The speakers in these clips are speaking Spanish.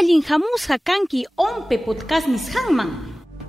allin hamusqa kanki ompe podcast nisqanman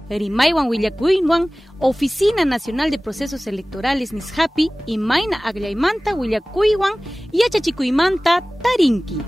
Rimaiwan Willakuywan, Oficina Nacional de Procesos Electorales Nishapi, Imaina Aglaymanta Willakuywan, Yachachikuymanta Tarinki.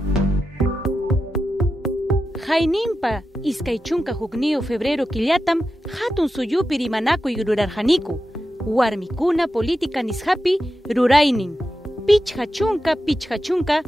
Jainimpa iskaychunka huknio febrero killatam hatun suyupi rimanakuy rurarjaniku. Warmikuna política nishapi rurainin. Pichha chunka, pichha chunka,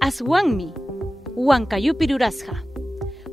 aswanmi. Huancayupi rurasja.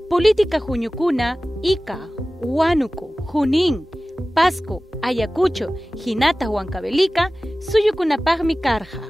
Política juñukuna, ika, Huánuco, Junín, Pasco, Ayacucho, Hinata Huancavelica, suyukunapaqmi karqa.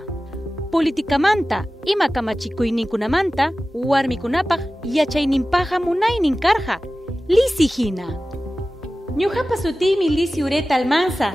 Politikamanta, ima kamachikuyninkunamanta, warmikunapaq yachayninpaqa munaynin karqa. Lisi hina. Ñuqapa sutimi Lisi Ureta Almanza,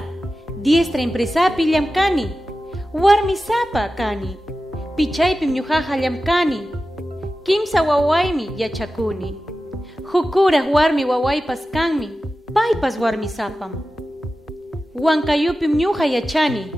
diestra empresapi llamkani, warmisapa kani, pichaypim ñuqaqa llamkani, kimsa wawaymi yachakuni. Hukuraq warmi wawaypas kanmi, paypas warmisapam. Huancayupim ñuqa yachani,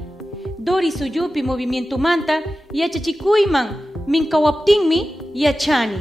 dori suyupi movimientumanta yachachikuyman minkawaptinmi yachani.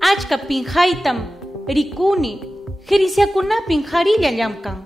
Achka pinhaytam rikuni, jerisiakunapin harilla llamkan.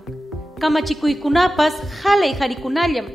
Kamachikuykunapas jalay jarikunallam.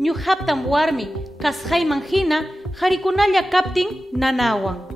ñuqaptam warmi kasjayman hina jarikunalla kaptin nanawan.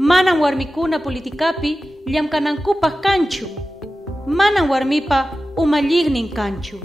Manan warmikuna politikapi llamkanankupaq kanchu. Manan warmipa umallignin kanchu.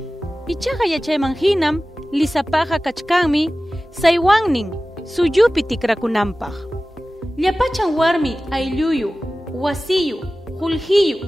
Ichaqa yachayman hinam lisapaqa kachkanmi saywannin suyupi tikrakunanpaq. Llapachan warmi aylluyu, wasiyu, hulhiyu.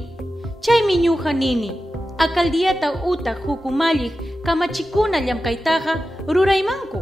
Chaymi ñuqa nini. Alcaldiyata utaq hukumalliq kamachikuna llamkaytaqa ruraymanku.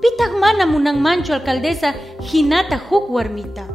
Pitaq mana munanmanchu alcaldesa hinata huk warmita.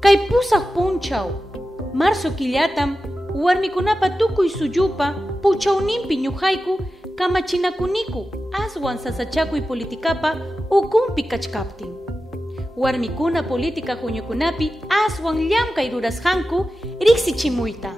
Kay pusaq punchaw, marzo killatam warmikunapa tukuy suyupa puchawninpi ñuqayku kamachinakuniku aswan sasachakuy politikapa ukunpi kachkaptin. Warmikuna politika huñukunapi aswan llamkay rurasqanku riqsichimuyta.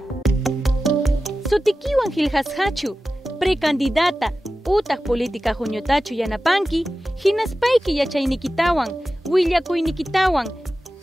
Sutikiwan hilhasqachu precandidata utaq politika huñutachu yanapanki hinaspayki yachaynikitawan willakuynikitawan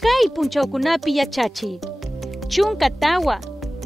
kay punchawkunapi yachachiy. Chunka tawa,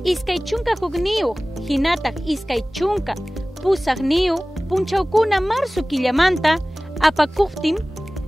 iskay chunka hukniyu, hinataq iskay chunka, pusaqniyu, punchawkuna marzo killamanta apakuqtin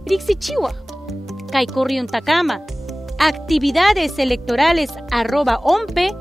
riqsichiwaq. Kay corriuntakama, actividades electorales arroba ompe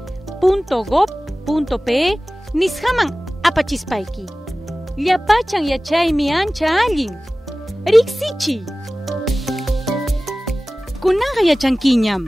punto gov punto pe nishaman apachispayki. Llapachan yachaymi ancha allin. Riqsichiy. Kunaqa yachankiñam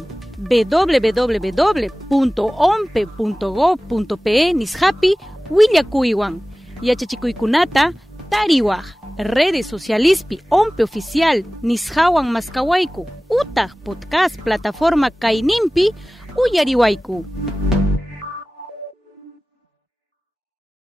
www.ompe.gov.pe nishapi willakuywan yachachikuykunata tariwaq redes socialispi ompe oficial nishawan maskawayku utaq podcast plataforma kayninpi uyariwayku.